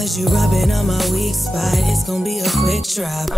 Cause you rubbing on my weak spot, it's gonna be a quick drop.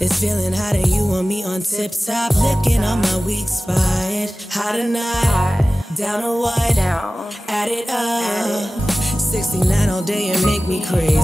It's feeling hot and you want me on tip top, licking on my weak spot. Hot or not, down or what? Add it up. 69 all day and make me crazy.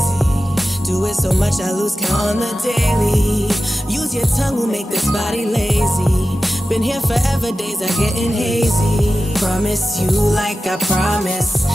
Do it so much I lose count on the daily. Use your tongue will make this body lazy. Been here forever, days are getting hazy. Promise you like I promise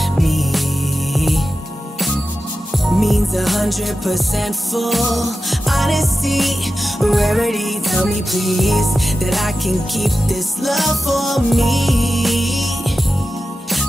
me. Means a hundred percent full honesty, rarity. Tell me please that I can keep this love for me.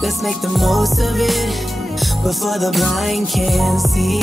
Let's make the most of it before the blind can see.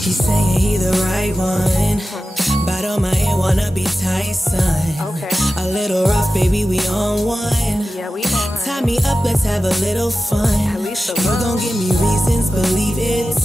He's saying he the right one. But on my ear wanna be Tyson. Okay. A little rough, baby, we on one. Yeah, we on. Tie me up, let's have a little fun. You gon' give me reasons, believe it.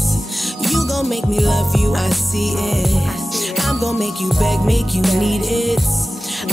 You gon' make me love you, I see it. I'm gon' make you beg, make you need it.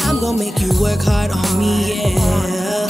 I'm gon' make you work hard on me, yeah.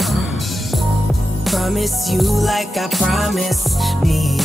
Promise you like I promise me.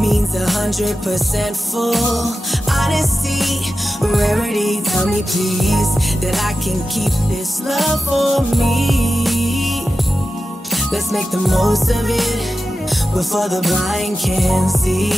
Means a hundred percent full honesty, rarity. Tell me please that I can keep this love for me. Let's make the most of it before the blind can see.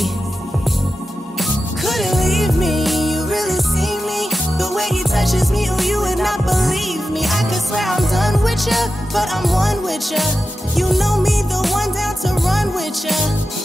Couldn't leave me, you really see me. The way he touches me, oh, you would not believe me. I could swear I'm done with ya, but I'm one with ya. You know me, the one down to run with ya.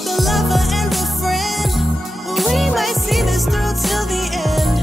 The lover and the friend. We might see this through till the end.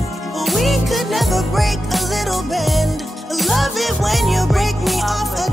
We could never break a little bend. Love it when you break me off again.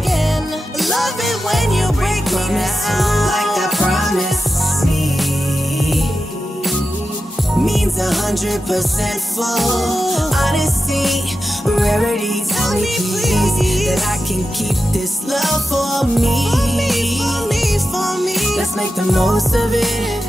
100% full. Honesty, rarity, tell me please that I can keep this love for me. For me, for me, for me. Let's make the most of it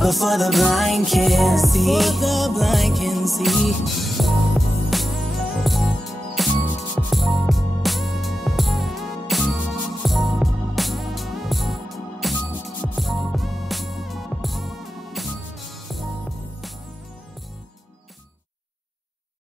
before the blind can see. Before the blind can see.